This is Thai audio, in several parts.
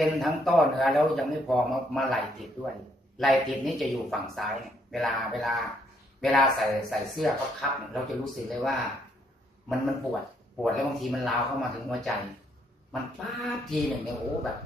เป็นทั้งต้อเนื้อแล้วยังไม่พอมามาไหลติดด้วยไหลติดนี่จะอยู่ฝั่งซ้ายเนี่ยเวลาเวลา เวลาใส่ใส่เสื้อเขาคับเราจะรู้สึกเลยว่า มันมันปวดปวดแล้วบางทีมันลาวเข้ามาถึงหัวใจ มันป้าบทีหนึ่งเนี่ยโอ้แบบ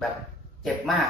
แบบเจ็บมาก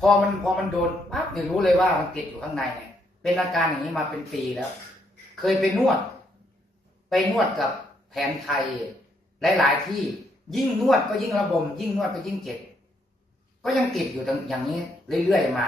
พอมันพอมันโดนปั๊บเนี่ยรู้เลยว่ามันติดอยู่ข้างในเนี่ยเป็นอาการอย่างนี้มาเป็นปีแล้ว เคยไปนวด ไปนวดกับแผนไทยหลาย ๆ ที่ยิ่งนวดก็ยิ่งระบม ยิ่งนวดก็ยิ่งเจ็บ ก็ยังติดอยู่อย่างนี้เรื่อยๆมา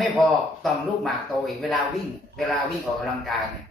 ไม่พอต่อมลูกหมากโตอีกเวลาวิ่ง เวลาวิ่งออกกำลังกายเนี่ย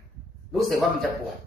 รู้สึกว่ามันจะปวด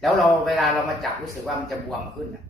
แล้วเราเวลาเรามาจับรู้สึกว่ามันจะบวมขึ้นน่ะ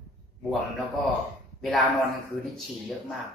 บวมแล้วก็เวลานอนกลางคืนนี่ฉี่เยอะมาก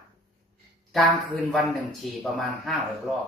กลางคืนวันหนึ่งฉี่ประมาณห้าหกรอบ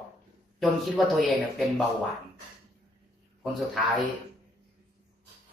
จนคิดว่าตัวเองเนี่ยเป็นเบาหวานคนสุดท้าย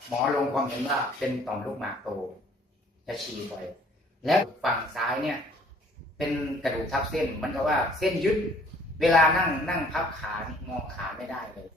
หมอลงความเห็นว่าเป็นต่อมลูกหมากโต จะฉี่บ่อย และฝั่งซ้ายเนี่ย เป็นกระดูกทับเส้นมันก็ว่าเส้นยึด เวลานั่งนั่งพับขานี่งอขาไม่ได้เลย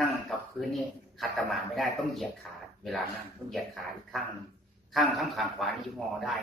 นั่งกับพื้นนี่ขัดสมาไม่ได้ต้องเหยียดขา เวลานั่งต้องเหยียดขาอีกข้างหนึ่งข้างข้างขาขวานี่ยุงอได้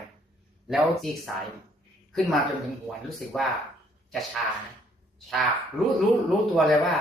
แล้วซีกสายขึ้นมาจนถึงหัวรู้สึกว่าจะชานะชารู้รู้รู้ตัวเลยว่า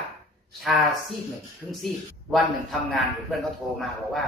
ชาซีกหนึ่งครึ่งซีกวันหนึ่งทำงานอยู่เพื่อนก็โทรมาบอกว่า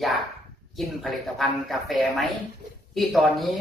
อยากกินผลิตภัณฑ์กาแฟไหมที่ตอนนี้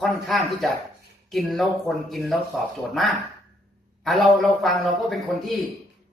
ค่อนข้างที่จะ กินแล้วคนกินแล้วตอบโจทย์มากอะเราเราฟังเราก็เป็นคนที่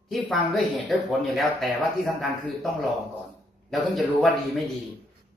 ที่ฟังด้วยเหตุด้วยผลอยู่แล้ว แต่ว่าที่สำคัญคือต้องลองก่อนเราต้องจะรู้ว่าดีไม่ดี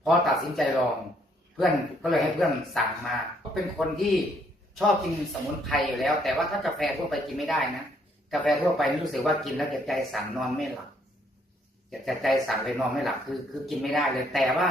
พอตัดสินใจลอง เพื่อนก็เลยให้เพื่อนสั่งมา ก็เป็นคนที่ชอบกินสมุนไพรอยู่แล้ว แต่ว่าถ้ากาแฟทั่วไปกินไม่ได้นะกาแฟทั่วไปรู้สึกว่ากินแล้วจะใจสั่นนอนไม่หลับจะจะใจสั่นเลยนอนไม่หลับคือคือกินไม่ได้เลย แต่ว่า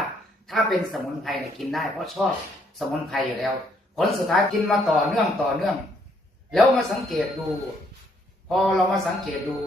ถ้าเป็นสมุนไพรเนี่ยกินได้ เพราะชอบสมุนไพรอยู่แล้ว ผลสุดท้ายกินมาต่อเนื่องต่อเนื่อง แล้วมาสังเกตดู พอเรามาสังเกตดู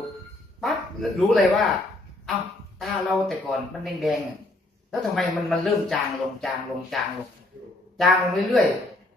ปั๊บรู้เลยว่า เอ้าตาเราแต่ก่อนมันแดงๆอะแล้วทำไมมันมันเริ่มจางลงจางลงจางลงจางลงเรื่อย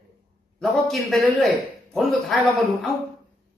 ๆเราก็กินไปเรื่อยๆผลสุดท้ายเรามาดูเอ้า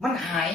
มันหาย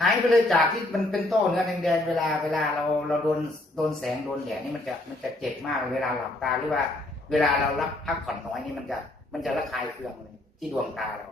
หายไปเลยจากที่มันเป็นต้อเนื้อแดงๆเวลาเวลาเราเราโดนโดนแสงโดนแดดนี่มันจะมันจะเจ็บมากเวลาหลับตาหรือว่า เวลาเรารับพักผ่อนน้อยนี่มันจะ มันจะระคายเคืองเลยที่ดวงตาเรา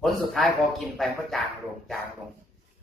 ผลสุดท้ายพอกินไปก็จางลงจางลง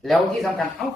แล้วที่สำคัญเอ้า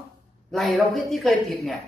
ไหลเราที่ที่เคยติดเนี่ย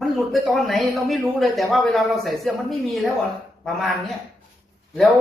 มันหลุดไปตอนไหน เราไม่รู้เลยแต่ว่าเวลาเราใส่เสื้อมันไม่มีแล้วประมาณเนี้ยแล้ว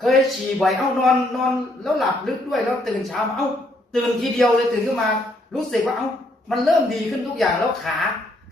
เคยฉี่บ่อยเอ้านอนนอนแล้วหลับลึกด้วยแล้วตื่นเช้ามาเอ้าตื่นทีเดียวเลยตื่นขึ้นมา รู้สึกว่าเอ้ามันเริ่มดีขึ้นทุกอย่างแล้วขา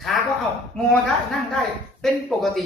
ขาก็เอ้างอได้นั่งได้ เป็นปกติ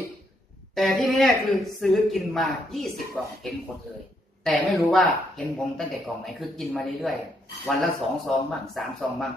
แต่ที่แน่คือซื้อกินมา 20 กล่องเห็นคนเลย แต่ไม่รู้ว่าเห็นผมตั้งแต่กล่องไหนคือกินมาเรื่อยๆ วันละสองซองบ้างสามซองบ้าง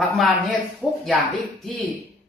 ประมาณนี้ทุกอย่างที่ที่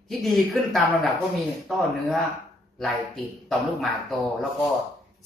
ที่ดีขึ้นตามลำดับก็มีต้อเนื้อไหลติดต่อมลูกหมากโต แล้วก็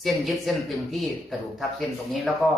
เส้นยึดเส้นตึงที่กระดูกทับเส้นตรงนี้แล้วก็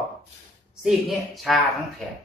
ซีกนี้ชาทั้งแถบ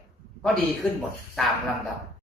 ก็ดีขึ้นหมดตามลำดับ